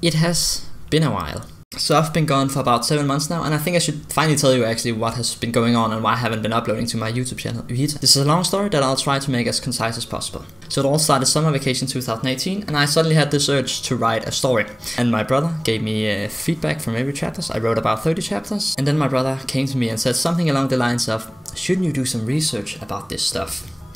It has been a while. So I've been gone for about 7 months now and I think I should finally tell you actually what has been going on and why I haven't been uploading to my YouTube channel Yhiita. This is a long story that I'll try to make as concise as possible. So it all started summer vacation 2018 and I suddenly had this urge to write a story. And my brother gave me uh, feedback from every chapters. I wrote about 30 chapters and then my brother came to me and said something along the lines of shouldn't you do some research about this stuff?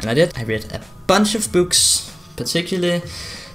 And I did. I read a bunch of books, particularly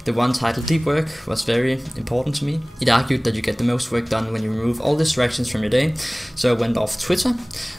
the one titled Deep Work was very important to me. It argued that you get the most work done when you remove all distractions from your day. So I went off Twitter,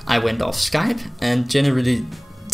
I went off Skype, and generally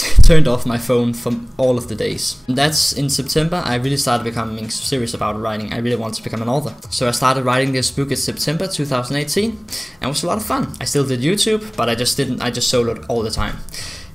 turned off my phone from all of the days. And that's in September I really started becoming serious about writing. I really wanted to become an author. So I started writing this book in September 2018 and it was a lot of fun. I still did YouTube, but I just didn't I just soloed all the time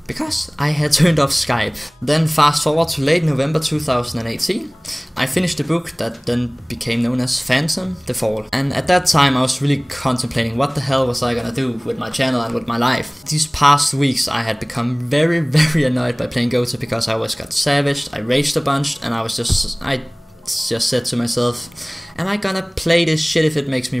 because I had turned off Skype. Then fast forward to late November 2018, I finished a book that then became known as Phantom The Fall. And at that time I was really contemplating what the hell was I gonna do with my channel and with my life. These past weeks I had become very very annoyed by playing Gota because I always got savaged, I raged a bunch and I was just, I just said to myself, am I gonna play this shit if it makes me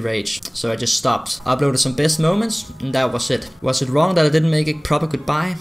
rage? So I just stopped, uploaded some best moments, and that was it. Was it wrong that I didn't make a proper goodbye?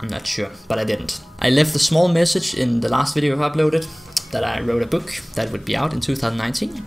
I'm not sure, but I didn't. I left a small message in the last video I've uploaded that I wrote a book that would be out in 2019,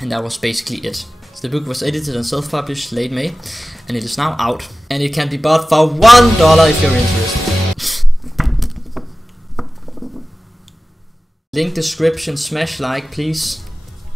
and that was basically it. The book was edited and self-published late May, and it is now out. And it can be bought for one dollar if you're interested. Link description, smash like please.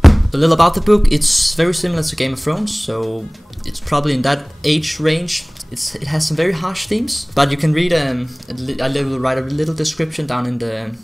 A little about the book, it's very similar to Game of Thrones, so it's probably in that age range. It's, it has some very harsh themes, but you can read um, a, I will write a little description down in the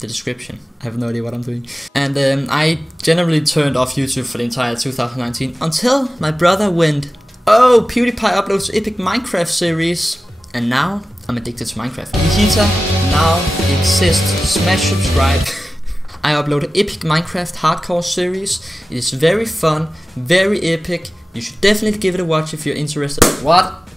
the description. I have no idea what I'm doing. And um, I generally turned off YouTube for the entire 2019 until my brother went, oh, PewDiePie uploads epic Minecraft series. And now I'm addicted to Minecraft. Jihita now exists. Smash subscribe. I upload an epic Minecraft hardcore series. It is very fun, very epic. You should definitely give it a watch if you're interested. What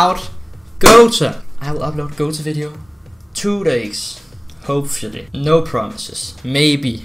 about Gota? I will upload Gota video two days. Hopefully. No promises. Maybe.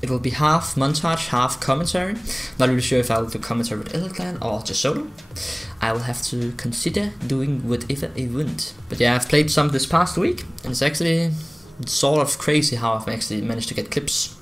It will be half montage, half commentary. Not really sure if I will do commentary with Elclan or just solo. I will have to consider doing whatever I want. But yeah, I've played some this past week, and it's actually sort of crazy how I've actually managed to get clips.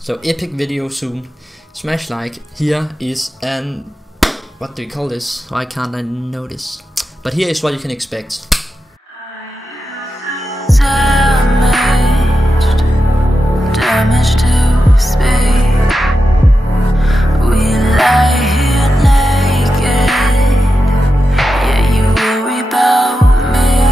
So epic video soon. Smash like. Here is an what do we call this? Why can't I know this? But here is what you can expect.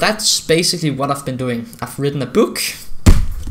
That's basically what I've been doing. I've written a book.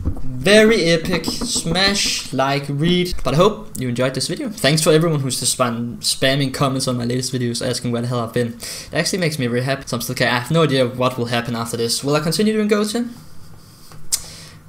Very epic. Smash, like, read. But I hope you enjoyed this video. Thanks for everyone who's just been spamming comments on my latest videos asking where the hell I've been. It actually makes me very happy. So I'm still okay. I have no idea what will happen after this. Will I continue doing Gota?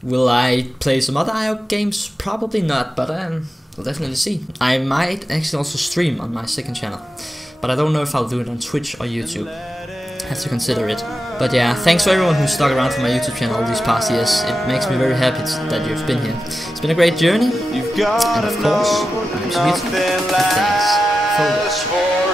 Will I play some other IO games? Probably not, but um, we'll definitely see. I might actually also stream on my second channel. But I don't know if I'll do it on Twitch or YouTube. Have to consider it. But yeah, thanks for everyone who stuck around for my YouTube channel all these past years. It makes me very happy that you've been here. It's been a great journey. You've got And of course, I'm Sweet. Thanks for watching.